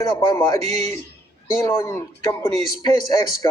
နောက်ပိုင်းမှာဒီ Elon company SpaceX က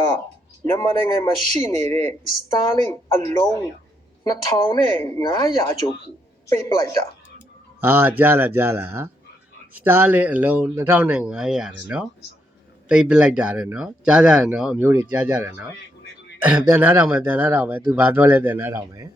မြန်မာနိုင်ငံမှာရှိနေတဲ့ Starlink အလုံး2500ကျော်ကိုပိတ်ပလိုက်တာအာကြားလာကြားလာစတားလင်အလုံး2500ရတယ်နော်တိတ်ပလိုက်တာတယ်နော်ကြားကြတယ်နော်အမျိုးတွေကြားကြတယ်နော်ပြန်သားတော်မယ်ပြန်သားတော်မယ်သူဘာပြောလဲပြန်သားတော်မယ်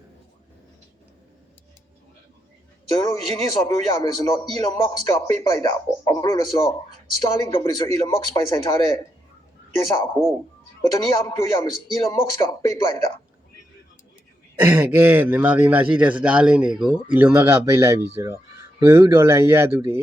ကျွန်တော်တို့ယင်းကြီးဆိုပြောရမယ်ဆိုတော့ Elon Musk ကပိတ်ပလိုက်တာပေါ့။ဘာလို့လဲဆိုတော့ Starlink company ဆို Elon Musk ပိုင်ဆိုင်ထားတဲ့ကိစ္စကိုတော့တနည်းအားဖြင့်ပြောရမယ်ဆို Elon Musk ကပိတ်ပလိုက်တာကဲမြန်မာပြည်မှာရှိတဲ့စတားလင်းတွေကိုအီလိုမက်ကပိတ်လိုက်ပြီဆိုတော့ငွေဥဒေါ်လာရရသူတွေ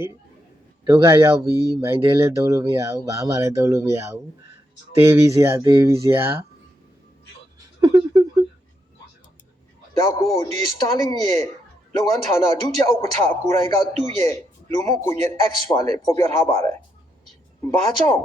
ဒုက္ခရောက်ပြီမိုင်းတဲလည်းသုံးလို့မရဘူးဘာမှလည်းသုံးလို့မရဘူးတေးပြီးစရာတေးပြီးစရာ။ဒါကိုဒီ Starlink ရဲ့ လုပ်ငန်းဌာနဒုတိယဥက္ကဋ္ဌကိုယ်တိုင်ကသူ့ရဲ့လူမှုကွန်ရက် X မှာလည်းဖော်ပြထားပါတယ်။ဘာကြောင့်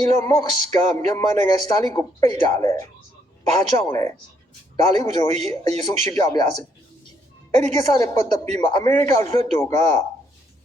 Elon Musk ကမြန်မာနိုင်ငံ Starlink ကိုပိတ်တာလဲ။ဘာကြောင့်လဲ။ဒါလေးကိုကျွန်တော်အရင်ဆုံးရှင်းပြပါရစေ။အဲ့ဒီကိစ္စနဲ့ပတ်သက်ပြီးမှအမေရိကလွှတ်တော်က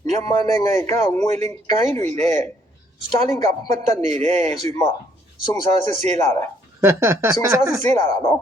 မြန်မာနိုင်ငံကငွေလင်ကိုင်းတွေနဲ့ Starlink ကပတ်သက်နေတယ်ဆိုပြီးမှစုံစမ်းစစ်ဆေးလာတယ်စုံစမ်းစစ်ဆေးလာတာနော်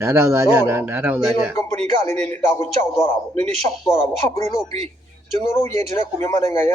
နားထောင်သားကြနားနားထောင်သားကြ Elon company ကလည်းနည်းနည်းဒါကိုကြောက်သွားတာပေါ့နည်းနည်း shock သွားတာပေါ့ဟာဘယ်လိုလုပ်ပြီးကျွန်တော်တို့ရဲ့ internet ကိုမြန်မာနိုင်ငံက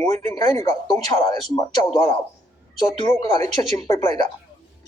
ငွေလင်ကိုင်းတွေကတုံးချလာတယ်ဆိုမှကြောက်သွားတာပေါ့ဆိုတော့သူတို့ကလည်းချက်ချင်းပိတ်ပလိုက်တာ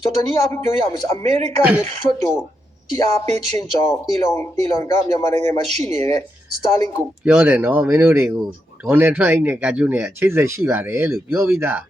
ဆိုတော့တနည်းအားဖြင့်ပြောရမယ်ဆိုအမေရိကရဲ့လွှတ်တော်တီအားပေးခြင်းကြောင့် Elon Elon ကမြန်မာနိုင်ငံမှာရှိနေတဲ့ Starlink ကိုပြောတယ်နော်မင်းတို့တွေကိုဒေါ်နယ်ထရန့်နဲ့ကာကျုနဲ့အချိတ်ဆက်ရှိပါတယ်လို့ပြောပြီးသား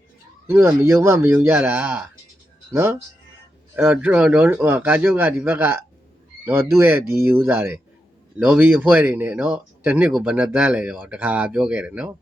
မင်းတို့ကမယုံမမယုံကြတာနော် အဲ့တော့ဒေါ်ဟိုကာကျုကဒီဘက်ကနော်သူ့ရဲ့ဒီဥစားတယ်လော်ဘီအဖွဲ့တွေနဲ့နော်တစ်နှစ်ကိုဘယ်နှသန်းလဲတော့တခါပြောခဲ့တယ်နော်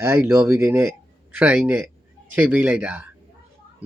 အဲ့ဒီလော်ဘီတွေနဲ့ train နဲ့ချိတ်ပေးလိုက်တာ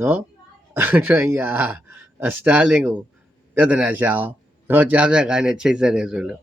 နော် train ရ Starlink ကိုပြဿနာရှာအောင်နော်ကြားပြတ်ခိုင်းနဲ့ချိတ်ဆက်တယ်ဆိုလို့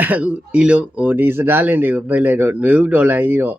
အခုဤလိုဟိုဒီစတားလင်တွေကိုပိတ်လိုက်တော့နွေဦးဒေါ်လာကြီးတော့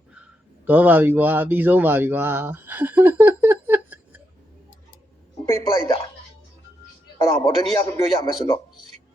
တော့ပါပြီကွာပြီးဆုံးပါပြီကွာပေးပလိုက်တာ အဲ့ဒါပေါ့တနည်းအားဖြင့်ပြောရမယ်ဆိုတော့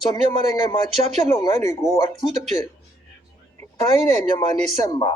ဆိုတော့မြန်မာနိုင်ငံမှာကြားဖြတ်လုပ်ငန်းတွေကိုအထူးသဖြင့်တိုင်းနဲ့မြန်မာနေဆက်မှာ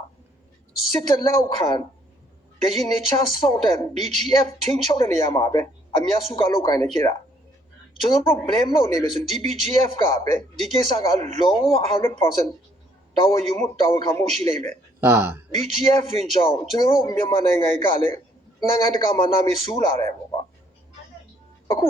စစ်တလောက်ခံကြည်နေချဆောက်တဲ့ BGF ထင်းချုပ်တဲ့နေရာမှာပဲအများစုကလောက်ကိုင်းနေခဲ့တာကျွန်တော်တို့ blame လုပ်နေလို့ဆို DBGF ကပဲဒီကိစ္စကလုံးဝ100%တာဝန်ယူမှုတာဝန်ခံမှုရှိနေမယ်ဟာ BGF ဝင်ကြောင်းကျွန်တော်တို့မြန်မာနိုင်ငံကလည်းနိုင်ငံတကာမှာနာမည်စူးလာတယ်ပေါ့ကွာ အခု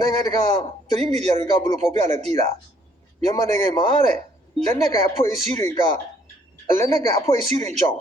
နိုင်ငံတကာ3မီဒီယာတွေကဘယ်လိုဖော်ပြလဲသိလားမြန်မာနိုင်ငံမှာတဲ့လက်နက်ကအဖွဲ့အစည်းတွေကလက်နက်ကအဖွဲ့အစည်းတွေကြောင်း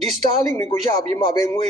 ဒီ Starlink တွေကိုရပြီးမှပဲငွေ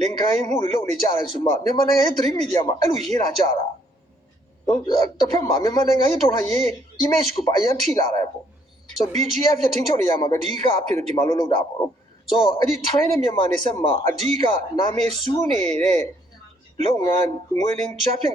လင်ကိုင်းမှုတွေလုပ်နေကြတယ်ဆိုမှမြန်မာနိုင်ငံရဲ့3မီဒီယာမှာအဲ့လိုရေးလာကြတာတစ်ဖက်မှာမြန်မာနိုင်ငံရဲ့တော်လှန်ရေး image ကိုပါအရင်ထိလာတယ်ပေါ့ဆိုတော့ BGF ရဲ့ထိန်းချုပ်နေရမှာပဲအဓိကအဖြစ်ဒီမှာလုံးလုံးတာပေါ့နော်ဆိုတော့အဲ့ဒီထိုင်းနဲ့မြန်မာနေဆက်မှာအဓိကနာမည်စူးနေတဲ့ လုပ်ငန်းငွေလင်းချပင်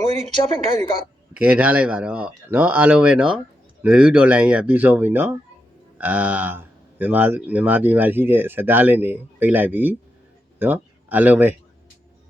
ငွေလင်းချပင်ကိုင်းတွေက ခဲထားလိုက်ပါတော့เนาะအားလုံးပဲเนาะနွေဦးဒေါ်လာကြီးကပြီးဆုံးပြီเนาะအာမြန်မာမြန်မာပြည်မှာရှိတဲ့စတားလင်တွေပိတ်လိုက်ပြီเนาะအားလုံးပဲ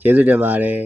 ကျေးဇူးတင်ပါတယ်